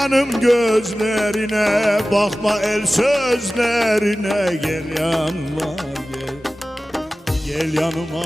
Hayranım gözlerine Bakma el sözlerine. Gel yanıma gel. Gel yanıma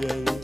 gel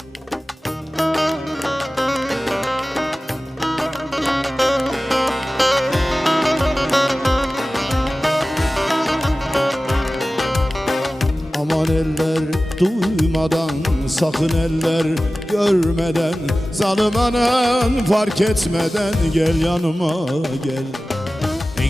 sakın eller görmeden Zalim anan fark etmeden gel yanıma gel.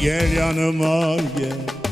Gel yanıma gel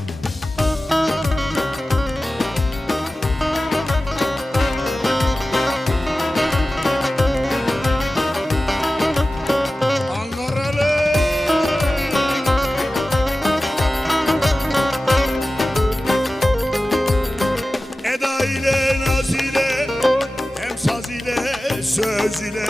ile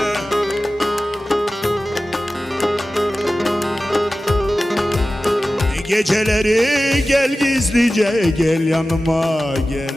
Geceleri gel gizlice gel yanıma gel.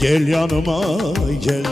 Gel yanıma gel.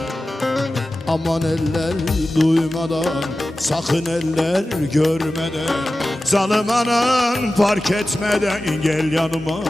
Aman eller duymadan sakın eller görmeden. Zalim anan fark etmeden gel yanıma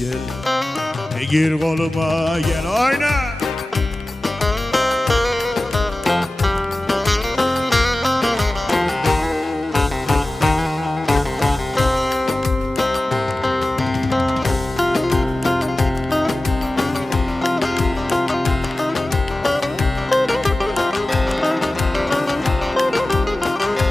gel. Gir koluma gel oyna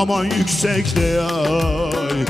Aman yüksekte yayladır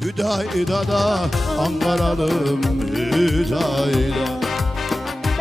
Hüdayda'da Ankaralım Hüdayda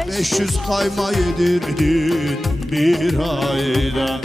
500 kayma yedirdin bir ayda.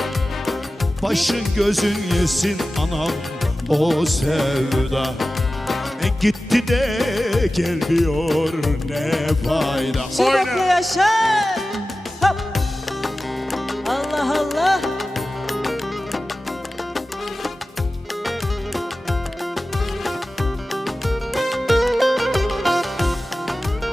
Başın gözün yesin anam o sevda. E Gitti de gelmiyor ne fayda. Çubuklu yaşar.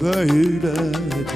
Böyledir.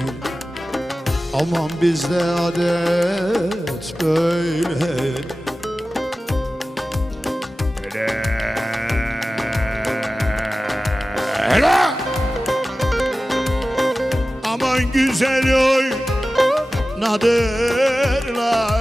Aman bizde adet böyledir. Hele! Aman güzel oy. Nadırlar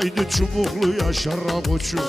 Haydi çubuklu yaşara koçum.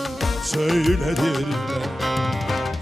Söyledirler.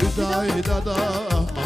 Hüdayda da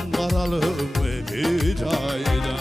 Ankaralım Hüdayda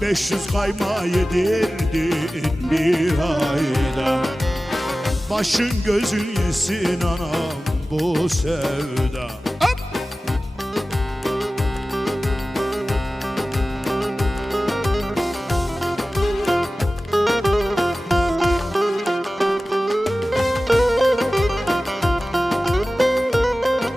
500 kayma yedirdin bir ayda. Başın gözün yesin anam bu sevda